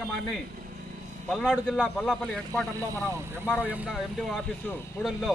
కార్యక్రమాన్ని పల్నాడు జిల్లా బొల్లాపల్లి హెడ్ క్వార్టర్లో మనం ఎంఆర్ఓ ఎండిఓ ఆఫీసు కూడలిలో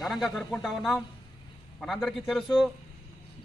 ఘనంగా జరుపుకుంటా ఉన్నాం. మనందరికీ తెలుసు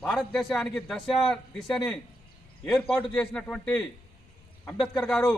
భారతదేశానికి దశ దిశని ఏర్పాటు చేసినటువంటి అంబేద్కర్ గారు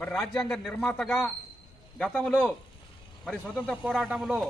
మరి రాజ్యాంగ నిర్మాతగా గతంలో మరి స్వతంత్ర పోరాటంలో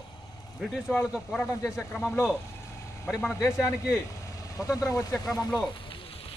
బ్రిటిష్ వాళ్ళతో పోరాటం చేసే క్రమంలో మరి మన దేశానికి స్వతంత్రం వచ్చే క్రమంలో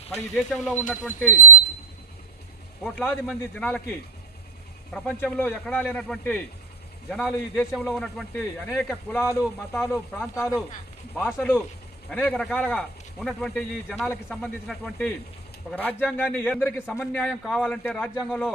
మరి ఈ దేశంలో ఉన్నటువంటి కోట్లాది మంది జనాలకి ప్రపంచంలో ఎక్కడా లేనటువంటి జనాలు ఈ దేశంలో ఉన్నటువంటి అనేక కులాలు మతాలు ప్రాంతాలు భాషలు అనేక రకాలుగా ఉన్నటువంటి ఈ జనాలకి సంబంధించినటువంటి ఒక రాజ్యాంగాన్ని అందరికీ సమన్యాయం కావాలంటే రాజ్యాంగంలో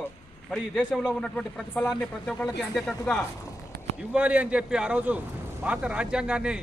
మరి ఈ దేశంలో ఉన్నటువంటి ప్రతిఫలాన్ని ప్రతి ఒక్కళ్ళకి అందేటట్టుగా ఇవ్వాలి అని చెప్పి ఆ రోజు భారత రాజ్యాంగాన్ని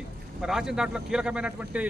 రాసిన దాంట్లో కీలకమైనటువంటి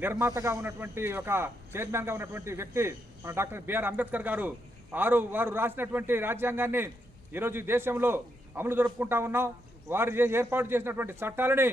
నిర్మాతగా ఉన్నటువంటి ఒక చైర్మన్గా ఉన్నటువంటి వ్యక్తి మన డాక్టర్ బిఆర్ అంబేద్కర్ గారు ఆరు వారు రాసినటువంటి రాజ్యాంగాన్ని ఈరోజు ఈ దేశంలో అమలు జరుపుకుంటా ఉన్నాం. వారు ఏ- ఏర్పాటు చేసినటువంటి చట్టాలని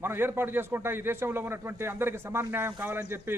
మనం ఏర్పాటు చేసుకుంటా ఈ దేశంలో ఉన్నటువంటి అందరికీ సమాన న్యాయం కావాలని చెప్పి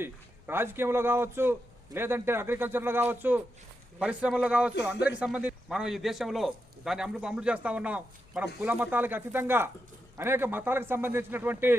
రాజకీయంలో కావచ్చు లేదంటే అగ్రికల్చర్లో కావచ్చు పరిశ్రమల్లో కావచ్చు అందరికి సంబంధించి మనం ఈ దేశంలో దాన్ని అమలు అమలు చేస్తూ ఉన్నాం. మనం కుల మతాలకు అతీతంగా అనేక మతాలకు సంబంధించినటువంటి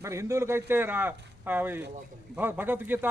మరి హిందువులకైతే రా- భగవద్గీత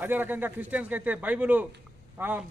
అదే రకంగా క్రిస్టియన్స్కి అయితే బైబులు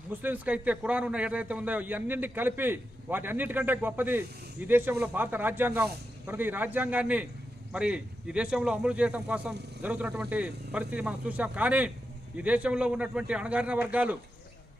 ముస్లిమ్స్కి అయితే కురాన్ ఉన్న ఏదైతే ఉందో ఇవన్నింటి కలిపి వాటి అన్నిటికంటే గొప్పది ఈ దేశంలో భారత రాజ్యాంగం. కనుక ఈ రాజ్యాంగాన్ని మరి ఈ దేశంలో అమలు చేయడం కోసం జరుగుతున్నటువంటి పరిస్థితి మనం చూసాం కానీ ఈ దేశంలో ఉన్నటువంటి అణగారిన వర్గాలు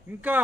ఇంకా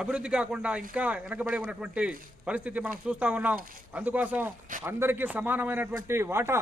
అభివృద్ధి కాకుండా ఇంకా వెనకబడి ఉన్నటువంటి పరిస్థితి మనం చూస్తా ఉన్నాం. అందుకోసం అందరికీ సమానమైనటువంటి వాటా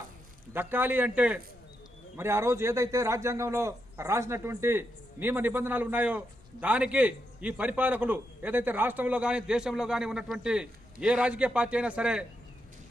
దక్కాలి అంటే మరి ఆ రోజు ఏదైతే రాజ్యాంగంలో రాసినటువంటి నియమ నిబంధనలు ఉన్నాయో దానికి ఈ పరిపాలకులు ఏదైతే రాష్ట్రంలో కానీ దేశంలో కానీ ఉన్నటువంటి ఏ రాజకీయ పార్టీ అయినా సరే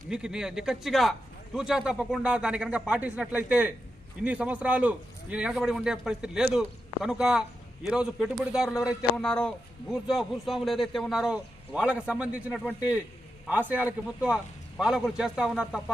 మీకు నికచ్చిగా తూచా తప్పకుండా దాని కనుక పాటించినట్లయితే ఇన్ని సంవత్సరాలు నేను వెనకబడి ఉండే పరిస్థితి లేదు. కనుక ఈరోజు పెట్టుబడిదారులు ఎవరైతే ఉన్నారో భూర్జా భూస్వాములు ఏదైతే ఉన్నారో వాళ్ళకు సంబంధించినటువంటి ఆశయాలకి ముత్వ పాలకులు చేస్తా ఉన్నారు తప్ప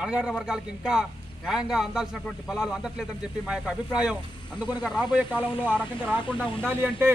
అణగారిన వర్గాలకి ఇంకా న్యాయంగా అందాల్సినటువంటి ఫలాలు అందట్లేదని చెప్పి మా యొక్క అభిప్రాయం. అందుకనుక రాబోయే కాలంలో ఆ రకంగా రాకుండా ఉండాలి అంటే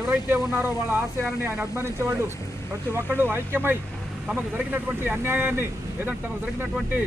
ఎవరైతే ఉన్నారో వాళ్ళ ఆశయాలని ఆయన అభిమానించేవాళ్ళు ప్రతి ఒక్కళ్ళు ఐక్యమై తమకు జరిగినటువంటి అన్యాయాన్ని లేదంటే తమకు జరిగినటువంటి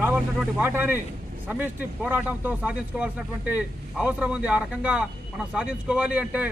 రావాల్సినటువంటి వాటాని సమిష్టి పోరాటంతో సాధించుకోవాల్సినటువంటి అవసరం ఉంది. ఆ రకంగా మనం సాధించుకోవాలి అంటే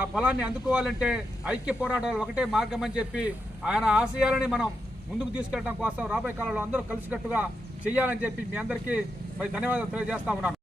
ఆ ఫలాన్ని అందుకోవాలంటే ఐక్య పోరాటాలు ఒకటే మార్గం అని చెప్పి ఆయన ఆశయాలని మనం ముందుకు తీసుకెళ్ళడం కోసం రాబోయే కాలంలో అందరూ కలిసికట్టుగా చేయాలని చెప్పి మీ అందరికీ మరి ధన్యవాదాలు తెలియజేస్తా ఉన్నాను.